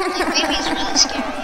like, Vivi's really scary.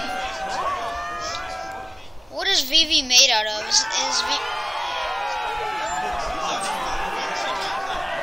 What is Vivi made out of? Is, is v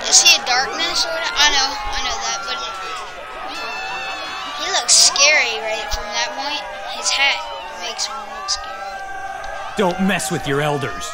Is he a darkness or what? I know, I know that, but he looks scary right from that point. His hat makes him look scary. Don't mess with your elders.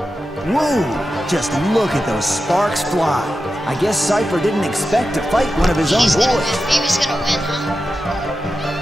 Whoa! Just look at those sparks fly. I guess Seifer didn't expect to fight one of his own He's gonna boys. win. Vivi's gonna win, huh?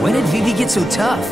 When did Vivi get so tough?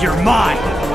You're mine!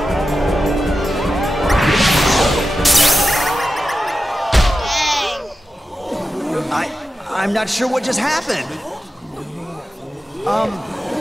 I'm not sure what just happened. Um,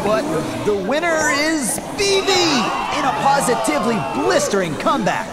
but the winner is Vivi in a positively blistering comeback.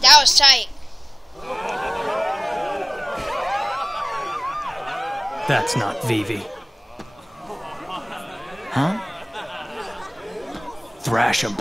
That was tight. That's not Vivi. Huh? Thrash him.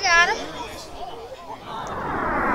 I got him.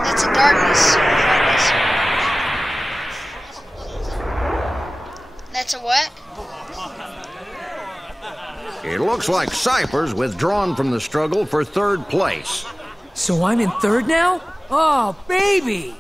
That's a darkness. Darkness. That's a what? It looks like Seifer's withdrawn from the struggle for third place. So I'm in third now? Oh, baby!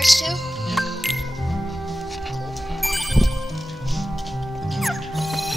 Hearts 2?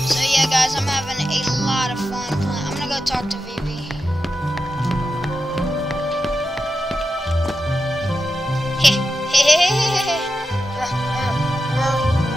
So yeah, guys, I'm having a lot of fun playing. I'm gonna go talk to.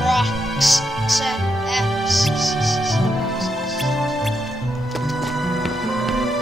Rocks.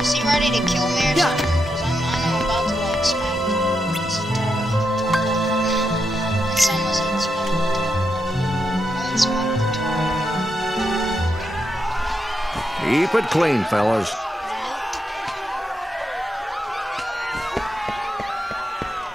Is he ready to kill me or Yeah. something? Keep it clean, fellas.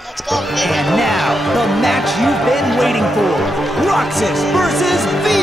Let's go, Vivi. And now, the match you've been waiting for Roxas versus Vivi!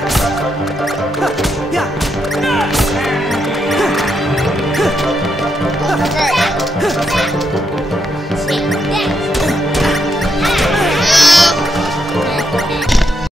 Música